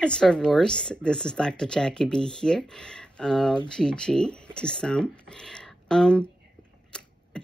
Hi, Star Wars. This is Dr. Jaky B here, uh, GG to some. Um,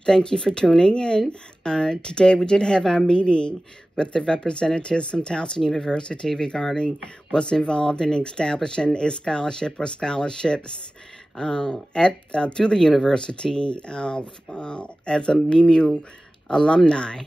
thank you for tuning in. Uh, today we did have our meeting with the representatives from Towson University regarding what's involved in establishing a scholarship or scholarships uh, at uh, through the university uh, uh, as a Mu Mu alumni.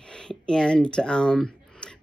And um,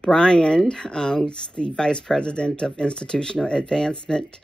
Brian, uh, who's the Vice President of Institutional Advancement,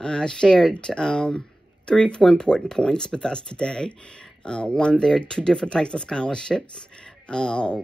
uh, shared um, three, four important points with us today. Uh, one, there are two different types of scholarships. Uh,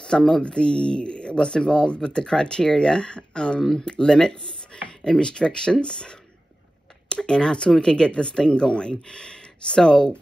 some of the what's involved with the criteria, um, limits, and restrictions, and how soon we can get this thing going. So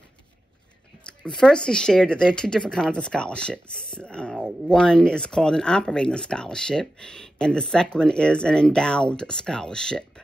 First, he shared that there are two different kinds of scholarships. Uh, one is called an operating scholarship, and the second one is an endowed scholarship.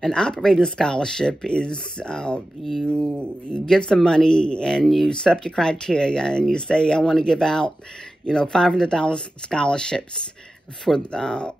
An operating scholarship is uh, you you get some money and you set up your criteria and you say I want to give out, you know, five hundred dollars scholarships for uh,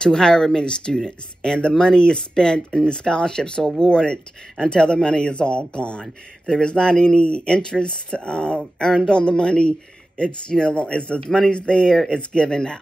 to hire many students. And the money is spent and the scholarships are awarded until the money is all gone. There is not any interest uh, earned on the money. It's, you know, as the money's there, it's given out.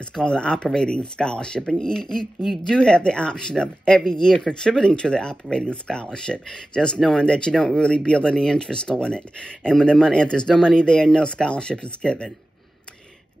It's called an operating scholarship. And you, you, you do have the option of every year contributing to the operating scholarship, just knowing that you don't really build any interest on it. And when the money, if there's no money there, no scholarship is given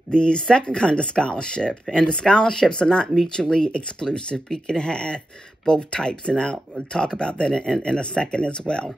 the second kind of scholarship, and the scholarships are not mutually exclusive. We can have both types, and I'll talk about that in, in a second as well.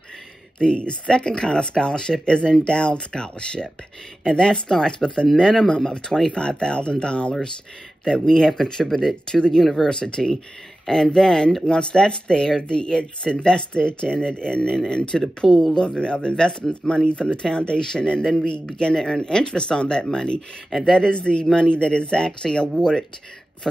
The second kind of scholarship is endowed scholarship, and that starts with a minimum of $25,000 that we have contributed to the university and then once that's there, the it's invested in it in, in, into the pool of, of investment money from the foundation, and then we begin to earn interest on that money, and that is the money that is actually awarded for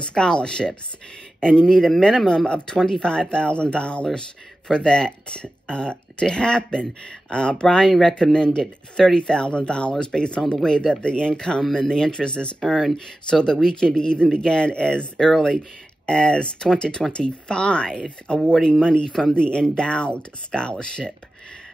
scholarships. And you need a minimum of twenty five thousand dollars for that uh, to happen. Uh, Brian recommended $30,000 based on the way that the income and the interest is earned so that we can be even begin as early as 2025, awarding money from the endowed scholarship.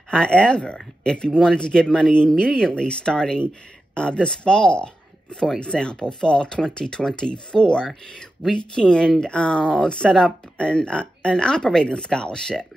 However, if you wanted to give money immediately starting uh, this fall, for example, fall 2024, we can uh, set up an, uh, an operating scholarship.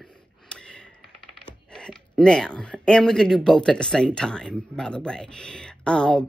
Now, and we can do both at the same time, by the way. Uh,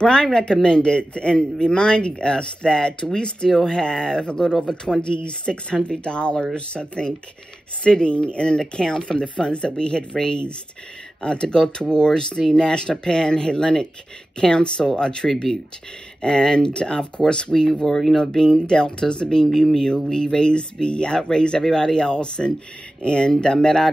Brian recommended and reminding us that we still have a little over $2,600, I think, sitting in an account from the funds that we had raised uh, to go towards the National Pan Hellenic Council uh, tribute. And of course, we were, you know, being Deltas and being Mu Mu, we raised, we outraised everybody else and, and uh, met our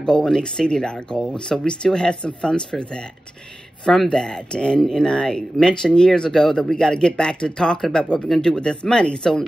goal and exceeded our goal. So we still had some funds for that from that. And, and I mentioned years ago that we got to get back to talking about what we're going to do with this money. So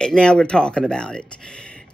now we're talking about it.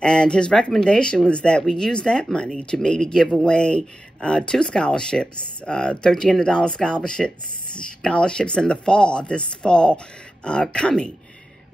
And his recommendation was that we use that money to maybe give away uh, two scholarships, uh, $1,300 scholarships, scholarships in the fall, this fall uh, coming.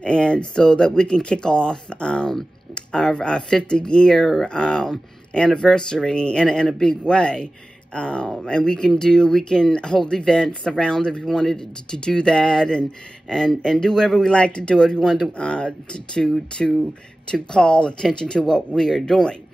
And so that we can kick off um, our, our 50 year um, anniversary in, in a big way. Um, and we can do we can hold events around if we wanted to, to, do that and and and do whatever we like to do if we want to, uh, to to to to call attention to what we are doing.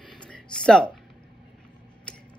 So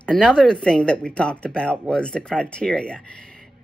another thing that we talked about was the criteria.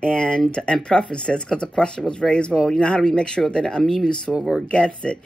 And and preferences because the question was raised well you know how do we make sure that a Mu Mu server gets it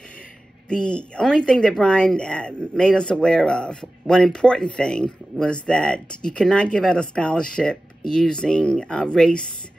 the only thing that Brian uh, made us aware of, one important thing, was that you cannot give out a scholarship using uh, race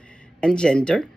and gender,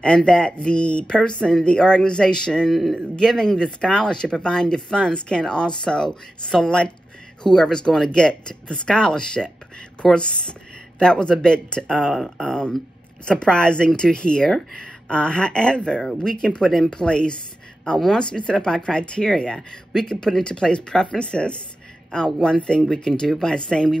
and that the person, the organization giving the scholarship, providing the funds, can also select whoever's going to get the scholarship. Of course, that was a bit uh, um, surprising to hear. Uh, however, we can put in place uh, once we set up our criteria, we can put into place preferences. Uh, one thing we can do by saying we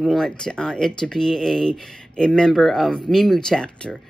want uh, it to be a, a member of Mu Mu chapter.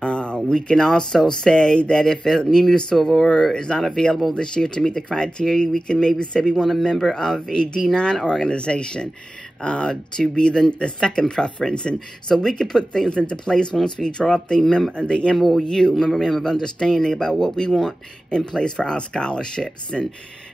Uh, we can also say that if new soror is not available this year to meet the criteria, we can maybe say we want a member of a D9 organization uh, to be the, the second preference. And so we can put things into place once we draw up the, mem the MOU, Memorandum of Understanding, about what we want in place for our scholarships. And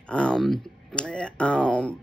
um, um,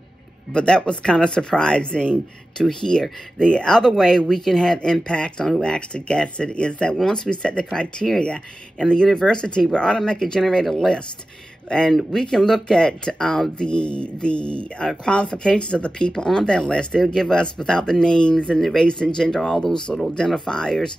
but that was kind of surprising to hear. The other way we can have impact on who actually gets it is that once we set the criteria in the university, we're automatically generate a list. And we can look at uh, the the uh, qualifications of the people on that list. They'll give us without the names and the race and gender, all those little identifiers,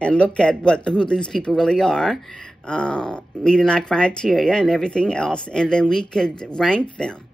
and look at what who these people really are, uh, meeting our criteria and everything else. And then we could rank them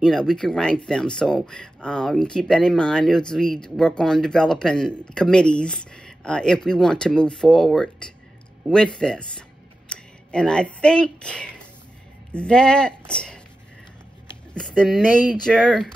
you know, we could rank them. So um, keep that in mind as we work on developing committees uh, if we want to move forward with this. And I think that the major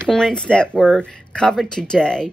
points that were covered today.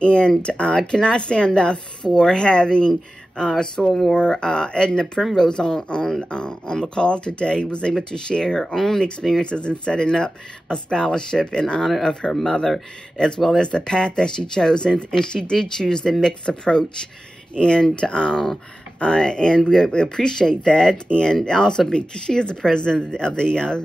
And uh, I say enough for having uh, soror uh, Edna Primrose on on uh, on the call today was able to share her own experiences in setting up a scholarship in honor of her mother, as well as the path that she chose, and, and she did choose the mixed approach, and. Uh, uh, and we, appreciate that. And also, because she is the president of the uh,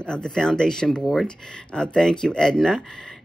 of the foundation board. Uh, thank you, Edna,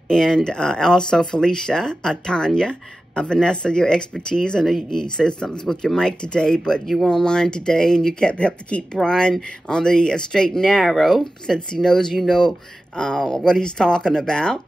and uh, also Felicia, uh, Tanya, uh, Vanessa, your expertise. I know you, you, said something with your mic today, but you were online today and you kept have to keep Brian on the straight and narrow since he knows you know what he's talking about.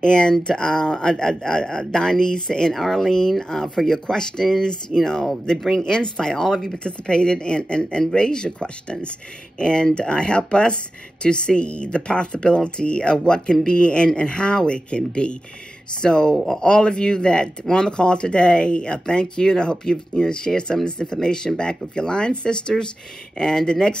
And uh, uh, uh, Denise and Arlene for your questions. You know, they bring insight. All of you participated and, and, and raised your questions and help us to see the possibility of what can be and, and how it can be. So all of you that were on the call today, uh, thank you. And I hope you've you know, some of this information back with your line sisters. And the next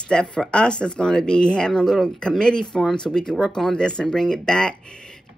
step for us is going to be having a little committee form so we can work on this and bring it back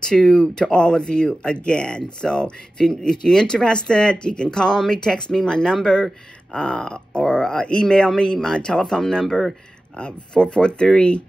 to to all of you again. So if, you, if you're interested, you can call me, text me my number, uh, or uh, email me my telephone number, uh, 443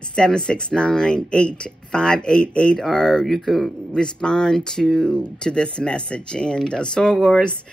769 8588 or you can respond to to this message. And uh, sorors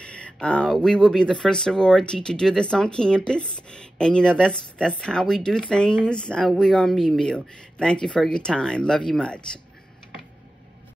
uh, we will be the first sorority to do this on campus. And you know that's that's how we do things. Uh, we are Mu Mu. Thank you for your time. Love you much